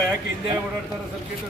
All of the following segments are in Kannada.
ಯಾಕೆ ಹಿಂದೆ ಓಡಾಡ್ತಾರೆ ಸರ್ಕಿಟ್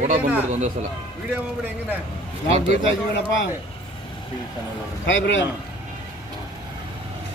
ಕೂಡ ಬಂದ್ಬಿಡ್ತು ಒಂದೇ ಸಲ ವಿಡಿಯೋ ಮಾಡ್ಬಿಡಿ ಹೆಂಗಿನ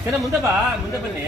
ನಾವು ಮುಂದೆ ಬಾ ಮುಂದೆ ಬನ್ನಿ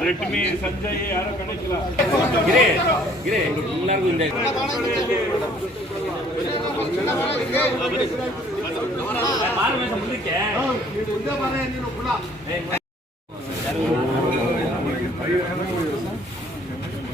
ರೆಡ್ಮಿ ಸಂಜಯ್ ಯಾರು ಕಾಣಿಸಿಲ್ಲ ಗಿರಿ ಗಿರಿ ಎಲ್ಲರಿಗೂ ಹಿಂದೆ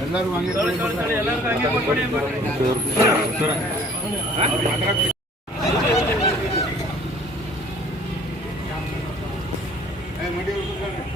ಎಲ್ಲರೂ ಮೇಲೆ ಮುಂದಕ್ಕೆ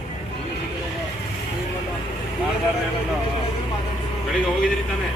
ಬೆಳಿಗ್ಗೆ ಹೋಗಿದ್ರಿ ತಾನೆ.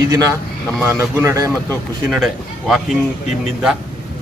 ಈ ದಿನ ನಮ್ಮ ನಗು ನಡೆ ಮತ್ತು ಖುಷಿ ನಡೆ ವಾಕಿಂಗ್ ಟೀಮ್ನಿಂದ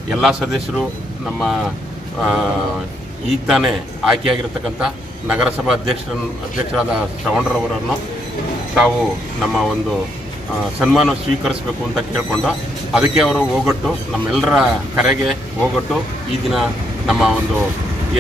ಎಲ್ಲ ಸದಸ್ಯರು ನಮ್ಮ ಈಗ ತಾನೇ ಆಯ್ಕೆಯಾಗಿರ್ತಕ್ಕಂಥ ನಗರಸಭಾ ಅಧ್ಯಕ್ಷರನ್ನು ಅಧ್ಯಕ್ಷರಾದ ಶ್ರವಣರವರನ್ನು ತಾವು ನಮ್ಮ ಒಂದು ಸನ್ಮಾನ ಸ್ವೀಕರಿಸಬೇಕು ಅಂತ ಕೇಳಿಕೊಂಡು, ಅದಕ್ಕೆ ಅವರು ಹೋಗೊಟ್ಟು ನಮ್ಮೆಲ್ಲರ ಕರೆಗೆ ಹೋಗೊಟ್ಟು, ಈ ದಿನ ನಮ್ಮ ಒಂದು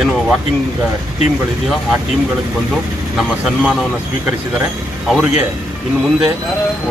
ಏನು ವಾಕಿಂಗ್ ಟೀಮ್ಗಳಿದೆಯೋ ಆ ಟೀಮ್ಗಳಿಗೆ ಬಂದು ನಮ್ಮ ಸನ್ಮಾನವನ್ನು ಸ್ವೀಕರಿಸಿದರೆ, ಅವರಿಗೆ ಇನ್ನು ಮುಂದೆ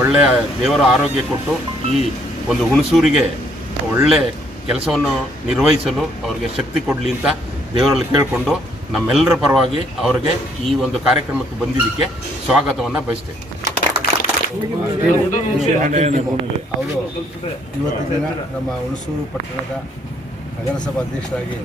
ಒಳ್ಳೆಯ ದೇವರ ಆರೋಗ್ಯ ಕೊಟ್ಟು, ಈ ಒಂದು ಹುಣಸೂರಿಗೆ ಒಳ್ಳೆ ಕೆಲಸವನ್ನು ನಿರ್ವಹಿಸಲು ಅವರಿಗೆ ಶಕ್ತಿ ಕೊಡಲಿ ಅಂತ ದೇವರಲ್ಲಿ ಕೇಳಿಕೊಂಡು ನಮ್ಮೆಲ್ಲರ ಪರವಾಗಿ ಅವರಿಗೆ ಈ ಒಂದು ಕಾರ್ಯಕ್ರಮಕ್ಕೆ ಬಂದಿದ್ದಕ್ಕೆ ಸ್ವಾಗತವನ್ನು ಬಯಸ್ತೇವೆ ಅವರು ಇವತ್ತಿನ ದಿನ ನಮ್ಮ ಹುಣಸೂರು ಪಟ್ಟಣದ ನಗರಸಭಾ ಅಧ್ಯಕ್ಷರಾಗಿ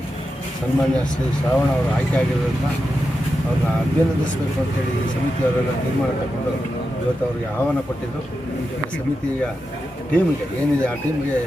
ಸನ್ಮಾನ್ಯ ಶ್ರೀ ಶ್ರಾವಣ ಅವರು ಆಯ್ಕೆ ಆಗಿರೋದ್ರಿಂದ ಅವ್ರನ್ನ ಅಭಿನಂದಿಸಬೇಕು ಅಂತೇಳಿ ಈ ಸಮಿತಿಯವರೆಲ್ಲ ತೀರ್ಮಾನ ತಗೊಂಡು ಇವತ್ತು ಅವರಿಗೆ ಆಹ್ವಾನ ಕೊಟ್ಟಿದ್ದು ಸಮಿತಿಯ ಟೀಮ್ಗೆ ಏನಿದೆ ಆ ಟೀಮ್ಗೆ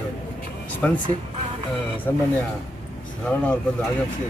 ಸ್ಪಂದಿಸಿ ಸನ್ಮಾನ್ಯ ಶ್ರಾವಣ ಅವರು ಬಂದು ಆಗಮಿಸಿ.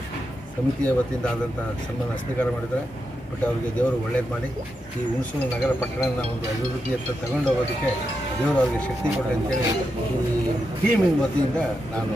ಸಮಿತಿಯ ವತಿಯಿಂದ ಆದಂಥ ಸನ್ಮಾನ ಸ್ವೀಕಾರ ಮಾಡಿದರೆ ಬಟ್ ಅವರಿಗೆ ದೇವರು ಒಳ್ಳೇದು ಮಾಡಿ. ಈ ಹುಣಸೂರು ನಗರ ಪಟ್ಟಣನ ಒಂದು ಅಭಿವೃದ್ಧಿಯತ್ತ ತಗೊಂಡು ಹೋಗೋದಕ್ಕೆ ದೇವರು ಅವರಿಗೆ ಶಕ್ತಿ ಕೊಡಲಿ ಅಂತೇಳಿ ಈ ಟೀಮಿನ ವತಿಯಿಂದ ನಾನು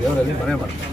ದೇವರಲ್ಲಿ ಮನೆ ಮಾಡ್ತೀನಿ.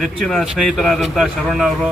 ನೆಚ್ಚಿನ ಸ್ನೇಹಿತರಾದಂಥ ಅವರು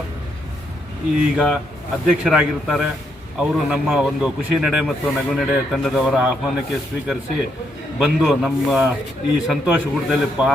ಈಗ ಅಧ್ಯಕ್ಷರಾಗಿರ್ತಾರೆ ಅವರು ನಮ್ಮ ಒಂದು ಖುಷಿ ನಡೆ ಮತ್ತು ನಗು ನಡೆ ತಂಡದವರ ಆಹ್ವಾನಕ್ಕೆ ಸ್ವೀಕರಿಸಿ ಬಂದು ನಮ್ಮ ಈ ಸಂತೋಷ ಗುಡದಲ್ಲಿ ಪಾ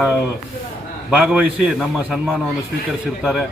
ಭಾಗವಹಿಸಿ ನಮ್ಮ ಸನ್ಮಾನವನ್ನು ಸ್ವೀಕರಿಸಿರ್ತಾರೆ.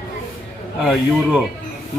ಇವರು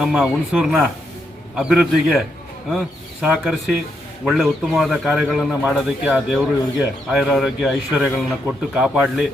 ನಮ್ಮ ಹುಣಸೂರಿನ ಅಭಿವೃದ್ಧಿಗೆ ಸಹಕರಿಸಿ ಒಳ್ಳೆ ಉತ್ತಮವಾದ ಕಾರ್ಯಗಳನ್ನು ಮಾಡೋದಕ್ಕೆ ಆ ದೇವರು ಇವರಿಗೆ ಆಯುರಾರೋಗ್ಯ ಐಶ್ವರ್ಯಗಳನ್ನು ಕೊಟ್ಟು ಕಾಪಾಡಲಿ.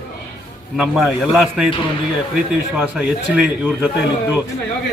ನಮ್ಮ ಎಲ್ಲ ಸ್ನೇಹಿತರೊಂದಿಗೆ ಪ್ರೀತಿ ವಿಶ್ವಾಸ ಹೆಚ್ಚಲಿ ಇವ್ರ ಜೊತೆಯಲ್ಲಿದ್ದು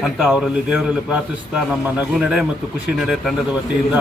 ಅಂತ ಅವರಲ್ಲಿ ದೇವರಲ್ಲಿ ಪ್ರಾರ್ಥಿಸ್ತಾ ನಮ್ಮ ನಗು ನಡೆ ಮತ್ತು ಖುಷಿ ನಡೆ ತಂಡದ ವತಿಯಿಂದ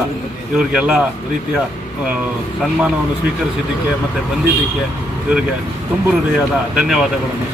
ಇವ್ರಿಗೆಲ್ಲ ರೀತಿಯ ಸನ್ಮಾನವನ್ನು ಸ್ವೀಕರಿಸಿದ್ದಕ್ಕೆ ಮತ್ತು ಬಂದಿದ್ದಕ್ಕೆ ಇವರಿಗೆ ತುಂಬು ಹೃದಯದ ಧನ್ಯವಾದಗಳನ್ನು